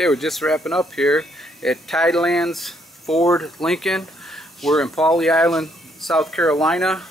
Okay, we're just wrapping up here at Tidelands Ford Lincoln. We're in Pawleys Island, South Carolina.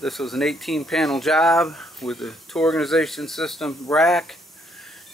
This was an 18 panel job with a tool organization system rack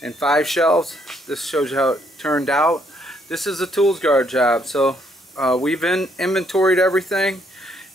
and five shelves. This shows you how it turned out. This is a tools guard job. So uh, we've in inventoried everything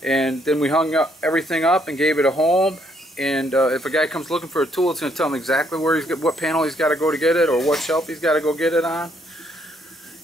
and then we hung up everything up and gave it a home and uh, if a guy comes looking for a tool, it's going to tell him exactly where he's got, what panel he's got to go to get it or what shelf he's got to go get it on.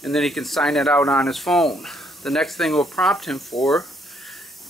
And then he can sign it out on his phone. The next thing we'll prompt him for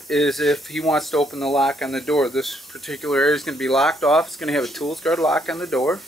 is if he wants to open the lock on the door. This particular area is going to be locked off. It's going to have a tools guard lock on the door.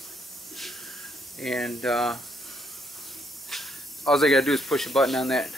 And uh, all they got to do is push a button on that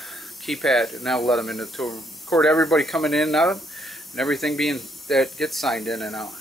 keypad and that'll let them into the tool room. Record everybody coming in and out and everything being that gets signed in and out.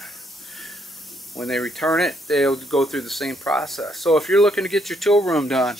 When they return it, they'll go through the same process. So if you're looking to get your tool room done,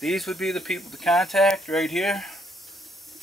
these would be the people to contact right here.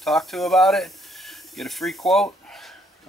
Talk to about it. Get a free quote.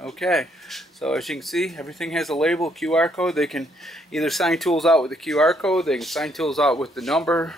Okay, so as you can see, everything has a label, QR code. They can either sign tools out with the QR code, they can sign tools out with the number.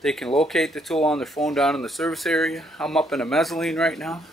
They can locate the tool on their phone down in the service area. I'm up in a mezzanine right now.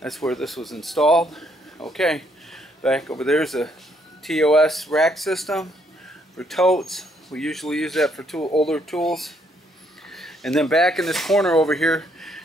That's where this was installed. Okay, back over there is a TOS rack system for totes. We usually use that for tool, older tools. And then back in this corner over here,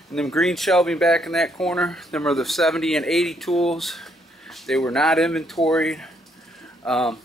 and them green shelving back in that corner, them are the 70 and 80 tools. They were not inventoried. Um,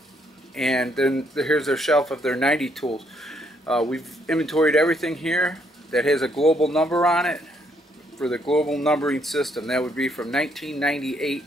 and then here's their shelf of their 90 tools. Uh, we've inventoried everything here that has a global number on it for the global numbering system. That would be from 1998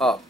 up.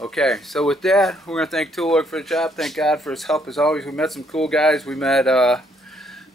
Okay, so with that, we're going to thank Tool Org for the job. Thank God for his help as always. We met some cool guys. We met uh,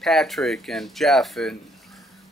Patrick and Jeff and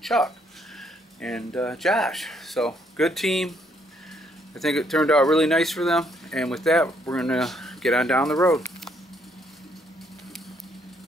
Chuck and uh, Josh. So, good team. I think it turned out really nice for them. And with that, we're going to get on down the road.